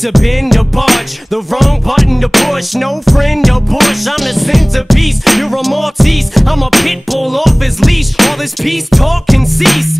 to bend or budge. The wrong button to push, no friend to push. I'm the centerpiece, you're a Maltese. I'm a pit bull off his leash. All this peace talk can cease.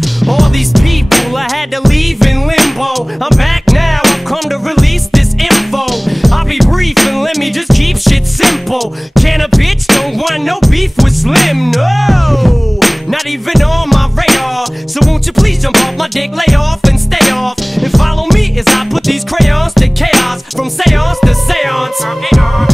something on.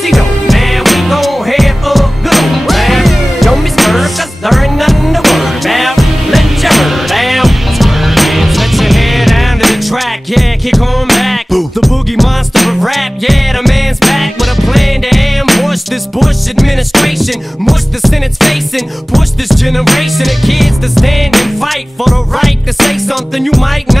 this Bush administration. Mush the Senate's facing. Push this generation of kids to stand and fight for the right to say something you might not.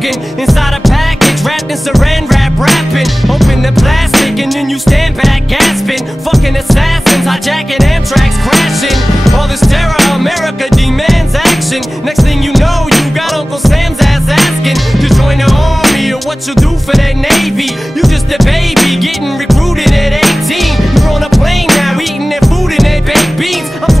inside a package wrapped in saran wrap, rapping. Open the plastic and then you stand back gasping. Fucking assassins hijacking Amtrak's crashing. All this terror, America demands action. Next thing you know, you got Uncle Sam's ass asking to join the army or what you do for that navy. You just a baby getting recruited at 18. You're on a plane now, eating their food and their baked beans. I'm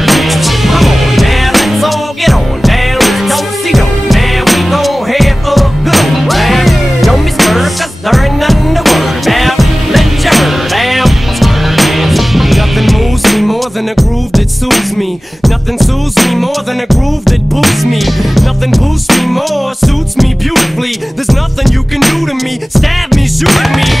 Nothing soothes me more than a groove that boosts me. Nothing boosts me more, suits me beautifully. There's nothing you can do to me. Stab me, shoot me.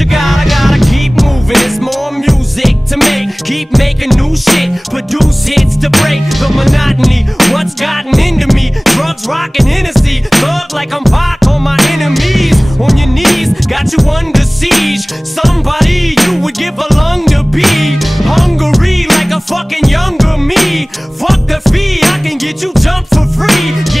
Keep making new shit, produce hits to break the monotony. What's gotten into me? Drugs rockin' Hennessy, thug like I'm Pac on my enemies. On your knees, got you under siege. Somebody you would give a lung to be. Hungry like a fucking younger me. Fuck the fee, I can get you jumped for free. Yeah,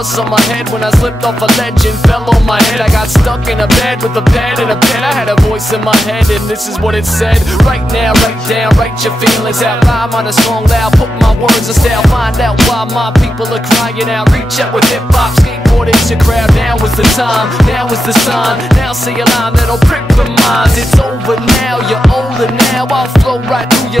bus on my head when I slipped off a ledge and fell on my head. I got stuck in a bed with a pad and a pen. I had a voice in my head, and this is what it said. Right now, write down, write your feelings out. I'm on a song loud, put my words in style. Find out why my people are crying out. Reach out with hip hop, skateboard is your crowd. Now is the time, now is the sign. Now say a line that'll prick the minds. It's over now, you're older now. I'll flow right through you,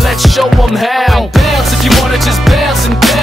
let's show them how. Bounce if you wanna just bounce and bounce.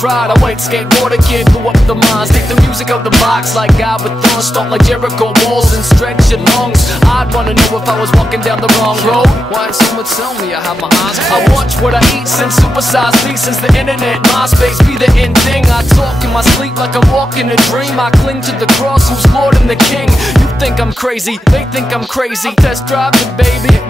Tried. I went skateboarder kid, blew up the minds. Take the music out the box like God with thorns. Stomp like Jericho walls and stretch your lungs. I'd wanna know if I was walking down the wrong road. Why someone tell me I have my eyes closed? I watch what I eat since supersized me since the internet. MySpace be the end thing. I talk in my sleep like I'm walking a dream. I cling to the cross, who's Lord and the King. You think I'm crazy, they think I'm crazy. Test drive it, baby. It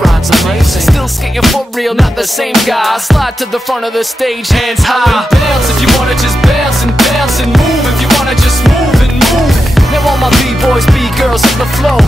rides amazing. Still skating for real, not the same guy. I Slide to the front of the stage, hands high. Bounce if you wanna just bounce and bounce and move. If you wanna just move and move. Now all my B-boys, B-girls hit the flow.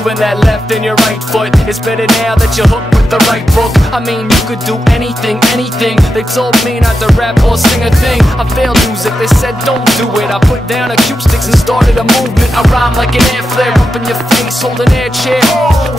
Moving that left and your right foot. It's better now that you're hooked with the right book. I mean, you could do anything, anything. They told me not to rap or sing a thing. I failed music, they said don't do it. I put down acoustics and started a movement. I rhyme like an air flare up in your face Hold an air chair,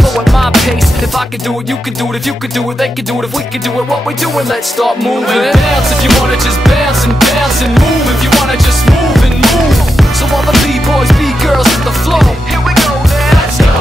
flow at my pace. If I could do it, you could do it. If you could do it, they could do it. If we could do it, what we doing, let's start moving. Bounce if you wanna just bounce and bounce and move. If you wanna just move and move. So all the B-boys, B-girls hit the flow. Here we go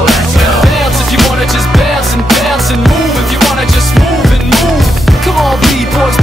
Bounce if you wanna just bounce and bounce and move. If you wanna just move and move. Come on, B-boys,